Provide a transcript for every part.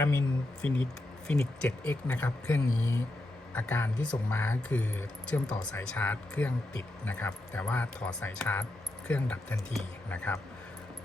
Garmin Phoenix Phoenix 7X นะครับ เครื่องนี้อาการที่ส่งมาคือเชื่อมต่อสายชาร์จ เครื่องติดนะครับ แต่ว่าถอดสายชาร์จ เครื่องดับทันทีนะครับ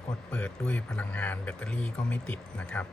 กดเปิดด้วยพลังงานแบตเตอรี่ก็ไม่ติดนะครับ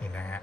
นี่นะฮะ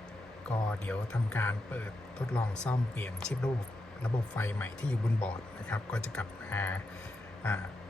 ก็เดี๋ยวทำการเปิดทดลองซ่อมเปลี่ยนชิประบบระบบไฟใหม่ที่อยู่บนบอร์ดนะครับ ก็จะกลับมา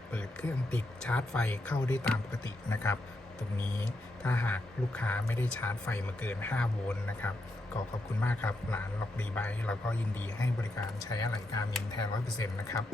เปิดเครื่องติดชาร์จไฟเข้าได้ตามปกตินะครับ ตรงนี้ ถ้าหากลูกค้าไม่ได้ชาร์จไฟมาเกิน 5 โวลต์นะครับก็ขอบคุณมากครับร้านล็อกดีไบเราก็ยินดีให้บริการใช้อะไหล่การมินแทน100%นะครับ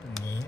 ตรงนี้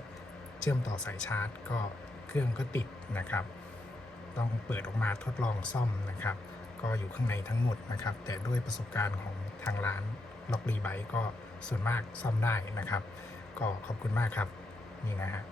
เชื่อมต่อสายชาร์จก็เครื่องก็ติดนะครับ ต้องเปิดออกมาทดลองซ่อมนะครับ ก็อยู่ข้างในทั้งหมดนะครับ แต่ด้วยประสบการณ์ของทางร้านล็อกดีไบก็ส่วนมากซ่อมได้นะครับ ก็ขอบคุณมากครับนี่นะฮะ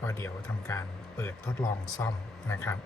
ก็เดี๋ยวทำการเปิดทดลองซ่อมนะครับ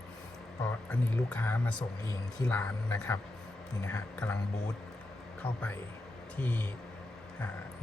เพราะอันนี้ลูกค้ามาส่งเองที่ร้านนะครับนี่นะฮะกำลังบูตเข้าไปที่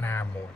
หน้าโหมด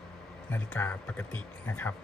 นาฬิกาปกตินะครับ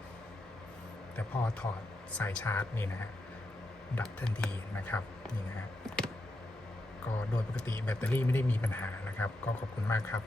แต่พอถอดสายชาร์จนี่นะฮะดับทันทีนะครับนี่นะฮะก็โดยปกติแบตเตอรี่ไม่ได้มีปัญหานะครับ ก็ขอบคุณมากครับ